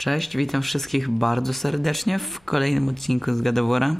Cześć, witam wszystkich bardzo serdecznie w kolejnym odcinku z Gadowora.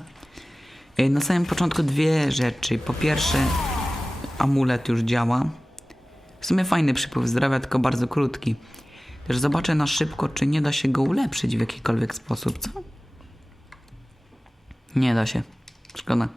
Ej, Na samym początku dwie rzeczy. Po pierwsze, amulet już działa. W sumie fajny przypływ zdrowia, tylko bardzo krótki. Też zobaczę na szybko, czy nie da się go ulepszyć w jakikolwiek sposób, co? Nie da się. Szkoda.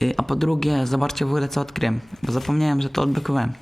Ej, A po drugie, zobaczcie w ogóle co odkryłem, bo zapomniałem, że to odblokowałem.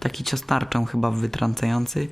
Taki cios tarczą chyba wytrącający.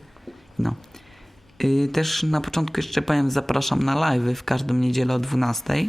No. Yy, też na początku jeszcze powiem, zapraszam na live w każdą niedzielę o 12.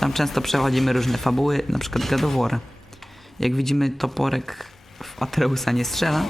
Tam często przechodzimy różne fabuły, na przykład War. Jak widzimy, toporek w Atreusa nie strzela.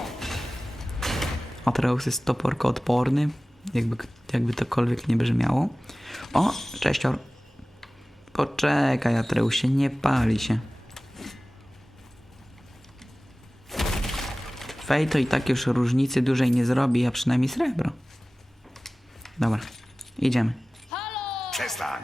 Atreus jest toporko odporny, jakby, jakby tokolwiek nie brzmiało. O, cześcior. Poczekaj, Atreusie, nie pali się. Fej to i tak już różnicy dużej nie zrobi, a przynajmniej srebro. Dobra, idziemy. Przestań!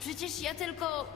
Przecież ja tylko.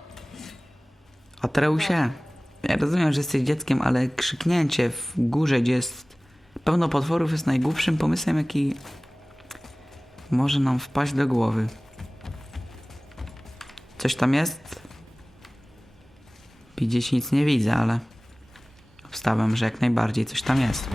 Atreusie, ja rozumiem, że jesteś dzieckiem, ale krzyknięcie w górze, gdzie jest pełno potworów, jest najgłupszym pomysłem, jaki może nam wpaść do głowy. Coś tam jest? Widzieć nic nie widzę, ale obstawiam, że jak najbardziej coś tam jest.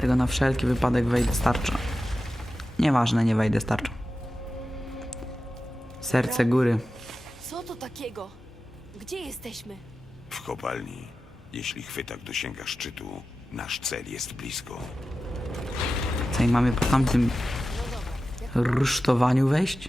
Tego na wszelki wypadek wejdę z tarczą. Nieważne, nie wejdę z tarczą. Serce góry. Co to takiego? Gdzie jesteśmy? W kopalni. Jeśli chwytak dosięga szczytu, nasz cel jest blisko. Co i mamy po tamtym rusztowaniu wejść?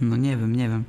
No nie wiem, nie wiem.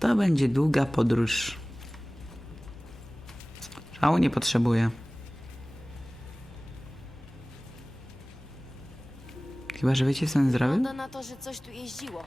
To będzie długa podróż. Szału nie potrzebuję. Chyba, że wiecie, on zrobił? Wygląda na to, że coś tu jeździło.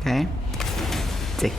Okej. Cyk.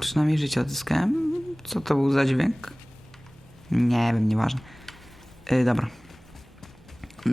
Przynajmniej życie odzyskałem. Co to był za dźwięk? Nie wiem, nieważne. Yy, dobra.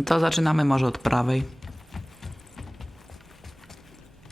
To zaczynamy może od prawej.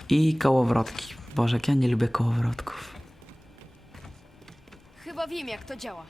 I kołowrotki. Boże, jak ja nie lubię kołowrotków. Chyba wiem, jak to działa.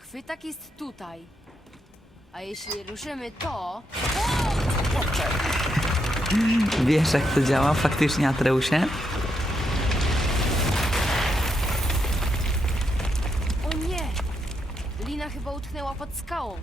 Chwytak jest tutaj. A jeśli ruszymy to. Wiesz, jak to działa faktycznie, Atreusie? O nie! Lina chyba utknęła pod skałą.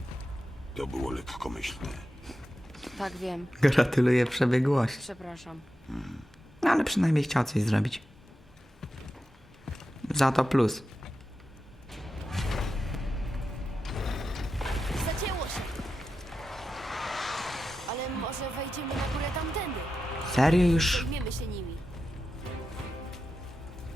To było lekkomyślne. Tak wiem, Gratuluję przebiegłości. przepraszam. No, ale przynajmniej chciał coś zrobić. Za to plus. Zacięło się! Ale może wejdziemy na górę tamtędy. Serio już? Zajmiemy się nimi.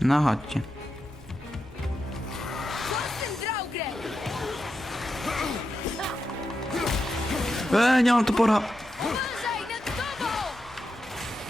No chodźcie. Eee, nie mam topora.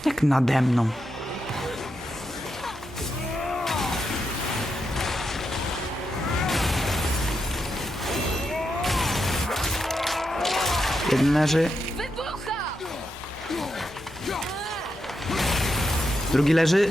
Jak nade mną. Leży, drugi leży.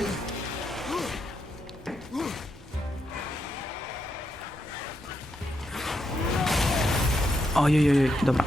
Ojej, ojej, dobra.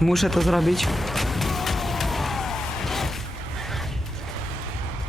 Muszę to zrobić.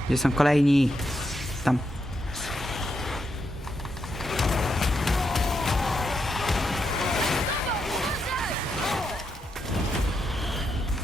Gdzie są kolejni? Tam.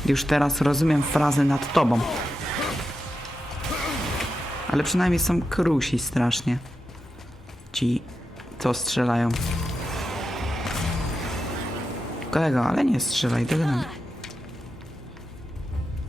Już teraz rozumiem frazę nad tobą. Ale przynajmniej są krusi strasznie. Ci, co strzelają. Kolego, ale nie strzelaj, dogadamy.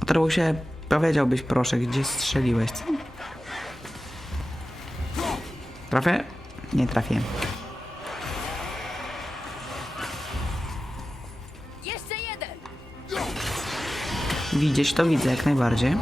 Otarł się, powiedziałbyś proszę, gdzie strzeliłeś, co? Trafię? Nie trafiłem. Widzieć to widzę jak najbardziej.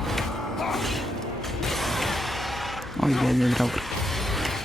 Oj, biedny draug.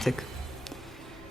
Cyk.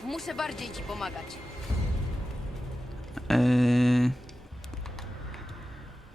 Muszę bardziej ci pomagać. Yy...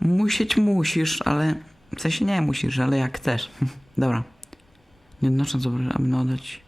Musieć musisz, ale W sensie nie musisz, ale jak chcesz. Dobra. Nie odnosząc obrażeń, aby nadać...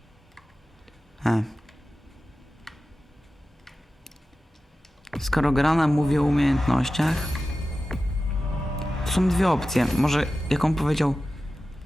E. Skoro grana mówi o umiejętnościach, są dwie opcje. Może, jak on powiedział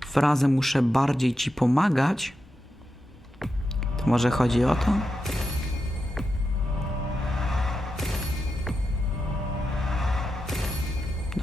frazę muszę bardziej ci pomagać, to może chodzi o to?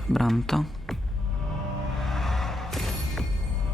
Dobra, no to...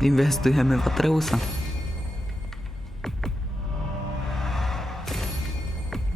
Inwestujemy w Atreusa.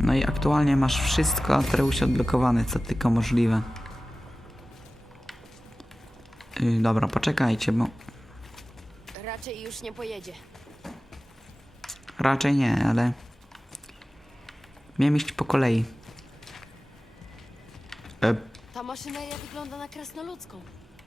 No i aktualnie masz wszystko Atreusie odblokowane, co tylko możliwe. Yy, dobra, poczekajcie, bo Raczej już nie pojedzie. raczej nie, ale... Miałem iść po kolei. E, Ta maszyneria wygląda na krasnoludzką,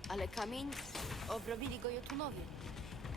ale kamień obrobili go Jotunowie.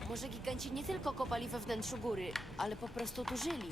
Może giganci nie tylko kopali we wnętrzu góry, ale po prostu tu żyli.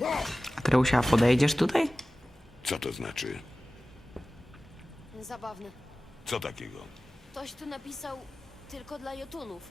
Atreusia, podejdziesz tutaj? Co to znaczy? Zabawne. Co takiego? Ktoś tu napisał tylko dla Jotunów,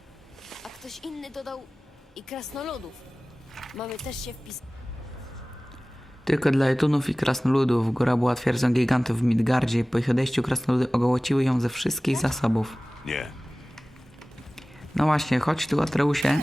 a ktoś inny dodał i krasnoludów. Mamy też się wpis. Tylko dla Etunów i Krasnoludów góra była twierdzą gigantów w Midgardzie. Po ich odejściu Krasnoludy ogołociły ją ze wszystkich zasobów. Nie. No właśnie, chodź tu Atreusie.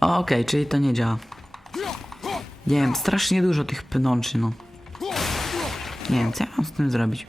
Okej, czyli to nie działa. Nie wiem, strasznie dużo tych pnączy, no. Nie wiem, co ja mam z tym zrobić.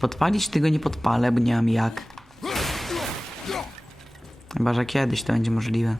Podpalić tego nie podpalę, bo nie mam jak. Chyba, że kiedyś to będzie możliwe.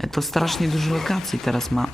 E, To strasznie dużo lokacji teraz ma.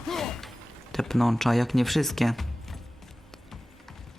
Te pnącza, jak nie wszystkie.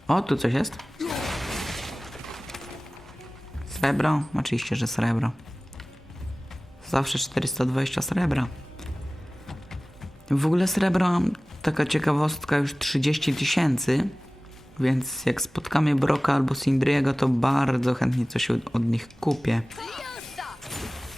O, tu coś jest. Srebro? Oczywiście, że srebro. Zawsze 420 srebra. W ogóle srebra, taka ciekawostka, już 30 tysięcy. Więc jak spotkamy Broka albo Sindriego, to bardzo chętnie coś od, nich kupię.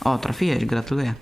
O, trafiłeś, gratuluję.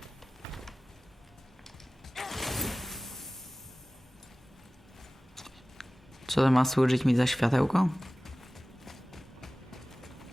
Co to ma służyć mi za światełko?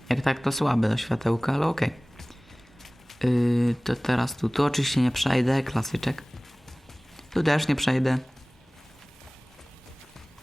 Jak tak, to słabe to światełko, ale okej. Yy, to teraz tu, tu oczywiście nie przejdę, klasyczek. Tu też nie przejdę.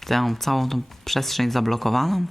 Tę całą tą przestrzeń zablokowaną?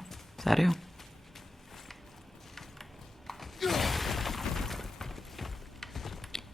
Serio?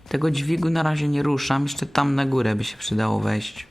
Tego dźwigu na razie nie ruszam, jeszcze tam na górę by się przydało wejść.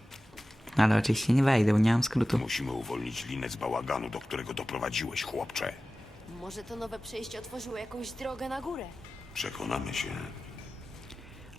Ale oczywiście nie wejdę, bo nie mam skrótu. Musimy uwolnić linę z bałaganu, do którego doprowadziłeś, chłopcze. Może to nowe przejście otworzyło jakąś drogę na górę. Przekonamy się.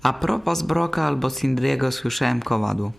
A propos Broka albo Sindriego słyszałem kowadło.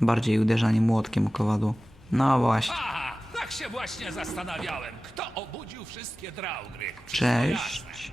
Bardziej uderzanie młotkiem o kowadło. No właśnie. A, tak się właśnie zastanawiałem. Kto obudził wszystkie draugry? Cześć.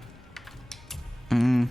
Mm.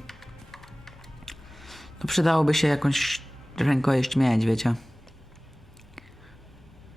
No przydałoby się jakąś rękojeść mieć, wiecie.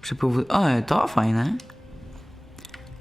Przypływ... O, to fajne.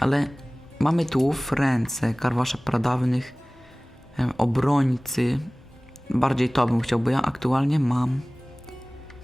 Ale mamy tu w ręce karwasze pradawnych, em, obrońcy. Bardziej to bym chciał, bo ja aktualnie mam...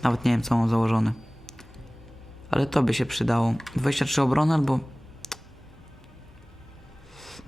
Nawet nie wiem, co mam założone. Ale to by się przydało. 23 obrony albo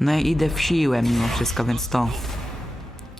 no i idę w siłę mimo wszystko, więc to.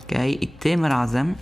Okej, i tym razem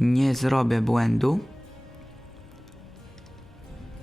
nie zrobię błędu.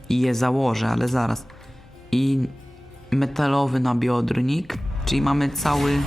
I je założę, ale zaraz. I metalowy nabiodrnik, czyli mamy cały...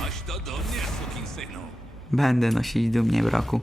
Będę nosić dumnie braku.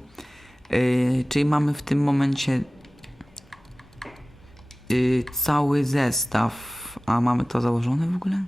Yy, czyli mamy w tym momencie yy, cały zestaw. A mamy to założone w ogóle?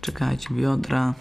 Czekajcie, biodra.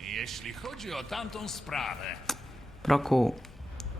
Jeśli chodzi o tamtą sprawę, Roku,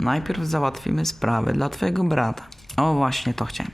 najpierw załatwimy sprawę dla twojego brata. O, właśnie to chciałem.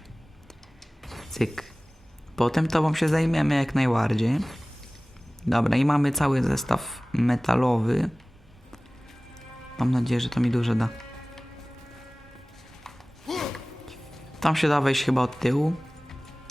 Cyk. Potem tobą się zajmiemy jak najbardziej. Dobra, i mamy cały zestaw metalowy. Mam nadzieję, że to mi dużo da. Tam się da wejść chyba od tyłu.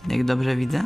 Jak dobrze widzę.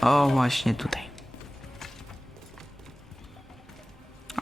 O, właśnie tutaj.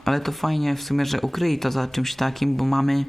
Ale to fajnie w sumie, że ukryli to za czymś takim, bo mamy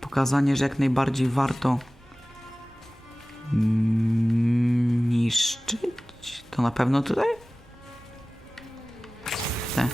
pokazanie, że jak najbardziej warto To na pewno tutaj? Te.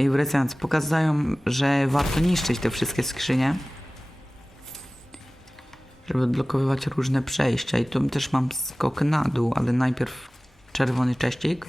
I wracając, pokazują, że warto niszczyć te wszystkie skrzynie. Żeby odblokowywać różne przejścia. I tu też mam skok na dół, ale najpierw czerwony cześcik.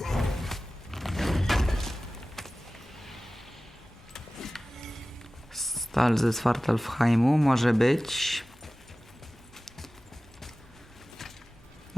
Stal ze Svartalfheimu może być.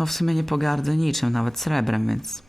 No w sumie nie pogardzę niczym, nawet srebrem, więc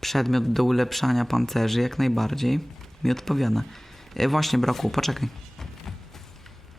przedmiot do ulepszania pancerzy jak najbardziej mi odpowiada. E, właśnie, Broku, poczekaj.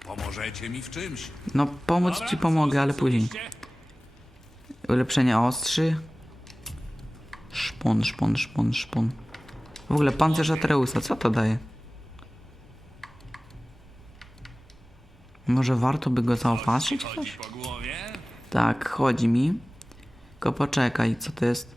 Pomożecie mi w czymś? No pomóc ci pomogę, ale później. Ulepszenie ostrzy. Szpon, szpon, szpon, szpon. W ogóle pancerz Atreusa, co to daje? Może warto by go zaopatrzyć? Głowie? Tak, chodzi mi. Tylko poczekaj, co to jest?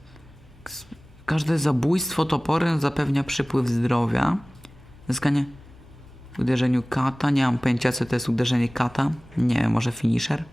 Każde zabójstwo toporem zapewnia przypływ zdrowia. Zyskanie w uderzeniu kata. Nie mam pojęcia, co to jest uderzenie kata. Nie wiem, może finisher?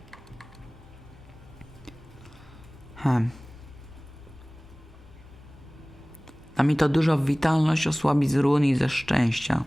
Hmm. Da mi to dużo witalność, osłabi z run i ze szczęścia.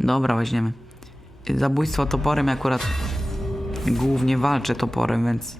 Dobra, weźmiemy. Zabójstwo toporem akurat głównie walczę toporem, więc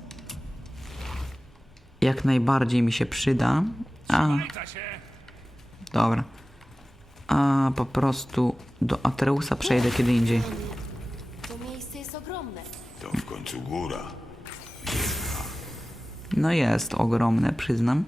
jak najbardziej mi się przyda. A, dobra. A po prostu do Atreusa przejdę kiedy indziej. To miejsce jest ogromne. To w końcu góra. No jest ogromne, przyznam.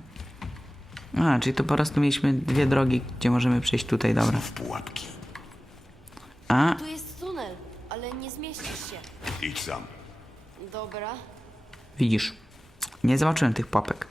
A, czyli to po prostu mieliśmy dwie drogi, gdzie możemy przejść tutaj, dobra. W pułapki. A, Tu jest Idź sam. Dobra. widzisz. Nie zobaczyłem tych papek.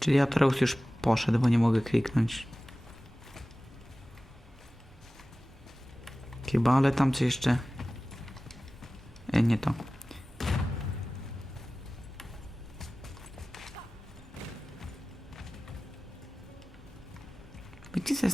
Czyli Atreus już poszedł, bo nie mogę kliknąć. Chyba, ale tam co jeszcze... E, nie to.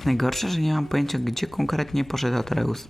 Najgorsze, że nie mam pojęcia gdzie konkretnie poszedł Atreus.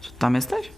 Co, tam jesteś?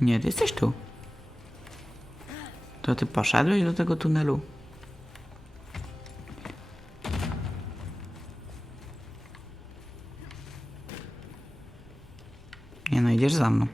Nie, ty jesteś tu. To ty poszedłeś do tego tunelu? Nie no, idziesz za mną.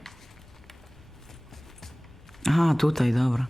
A, tutaj, dobra.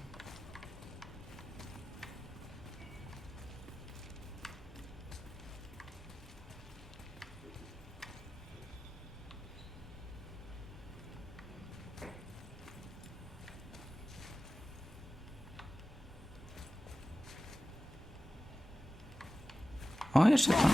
Jeszcze to.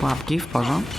Pułapki w porządku.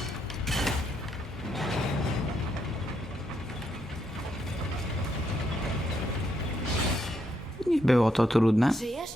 Nie było to trudne. Żyjesz?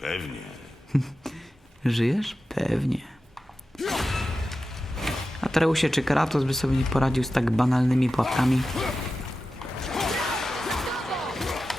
Pewnie. Żyjesz? Pewnie. Atreusie, czy Kratos by sobie nie poradził z tak banalnymi pułapkami?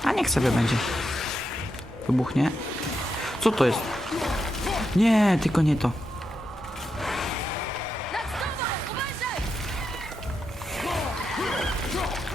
A niech sobie będzie. Wybuchnie. Co to jest? Nie, tylko nie to.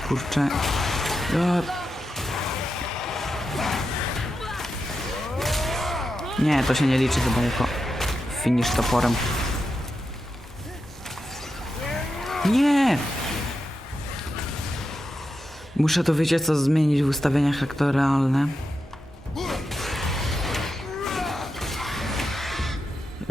Kurczę. E. Nie, to się nie liczy chyba jako finish toporem. Nie! Muszę to wiecie co zmienić w ustawieniach jak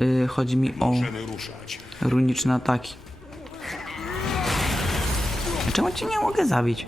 Yy, chodzi mi o runiczne ataki. A Czemu cię nie mogę zabić?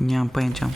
Nie mam pojęcia.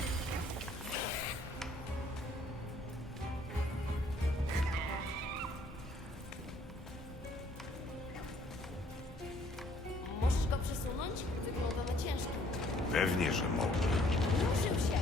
Pewnie, że mogę.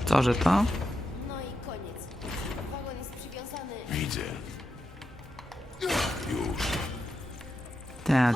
Co, że to?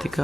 Tylko...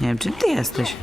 Nie wiem, czym ty jesteś?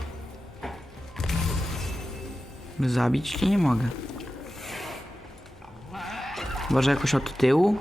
Zabić cię nie mogę. Może jakoś od tyłu?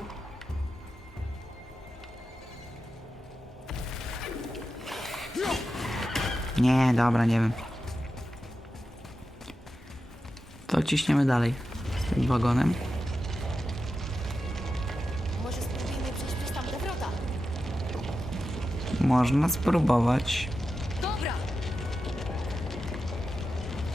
Nie, dobra, nie wiem. To ciśniemy dalej z tym wagonem. Można spróbować. Dobra!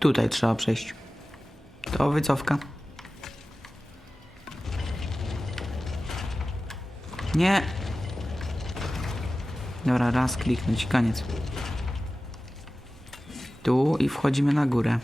Tutaj trzeba przejść. To wycofka. Nie. Dobra, raz kliknąć, koniec. Tu i wchodzimy na górę.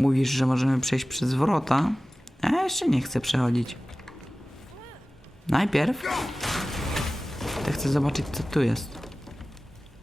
Mówisz, że możemy przejść przez wrota, a ja jeszcze nie chcę przechodzić. Najpierw to chcę zobaczyć, co tu jest.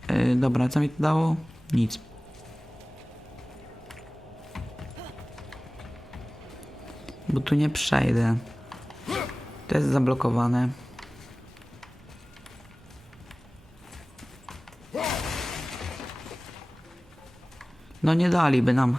Yy, dobra, co mi to dało? Nic. Bo tu nie przejdę. To jest zablokowane. No nie daliby nam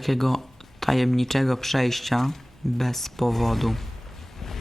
takiego tajemniczego przejścia bez powodu.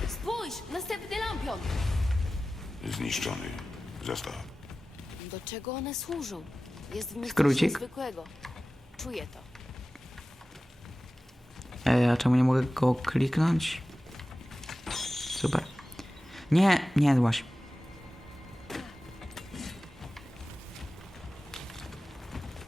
Spójrz! Następny lampion! Zniszczony. Zostaw. Do czego one służą? Jest w nich Skrócik? coś zwykłego. Czuję to. Ej, a czemu nie mogę go kliknąć? Super. Nie, nie złaś.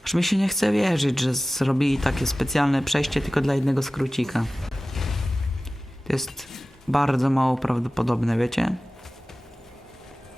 Aż mi się nie chce wierzyć, że zrobili takie specjalne przejście tylko dla jednego skrócika. To jest bardzo mało prawdopodobne, wiecie?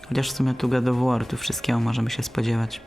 Chociaż w sumie tu God of War, tu wszystkiego możemy się spodziewać.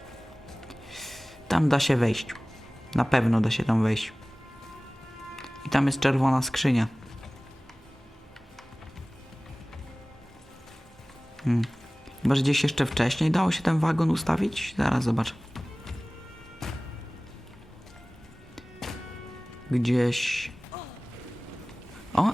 Tam da się wejść. Na pewno da się tam wejść. I tam jest czerwona skrzynia. Hmm. Chyba, że gdzieś jeszcze wcześniej dało się ten wagon ustawić? Zaraz zobacz. Gdzieś... O!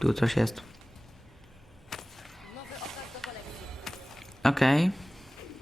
Tu coś jest. Okej.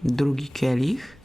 Drugi kielich.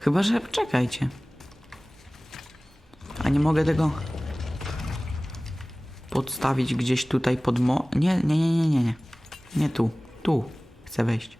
Chyba, że... Czekajcie. A nie mogę tego... Podstawić gdzieś tutaj pod mo... Nie, nie, nie, nie, nie. Nie tu. Tu. Chcę wejść.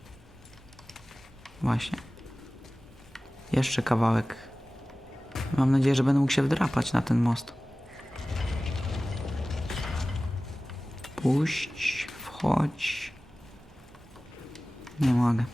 Właśnie. Jeszcze kawałek. Mam nadzieję, że będę mógł się wdrapać na ten most. Puść, wchodź. Nie mogę.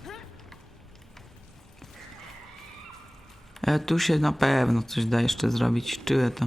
E, tu się na pewno coś da jeszcze zrobić. Czuję to.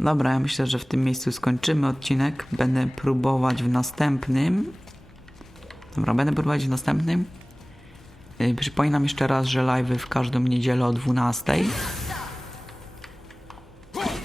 Dobra, ja myślę, że w tym miejscu skończymy odcinek. Będę próbować w następnym. Dobra, będę próbować w następnym. Yy, przypominam jeszcze raz, że live w każdą niedzielę o 12.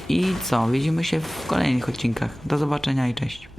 I co? Widzimy się w kolejnych odcinkach. Do zobaczenia i cześć.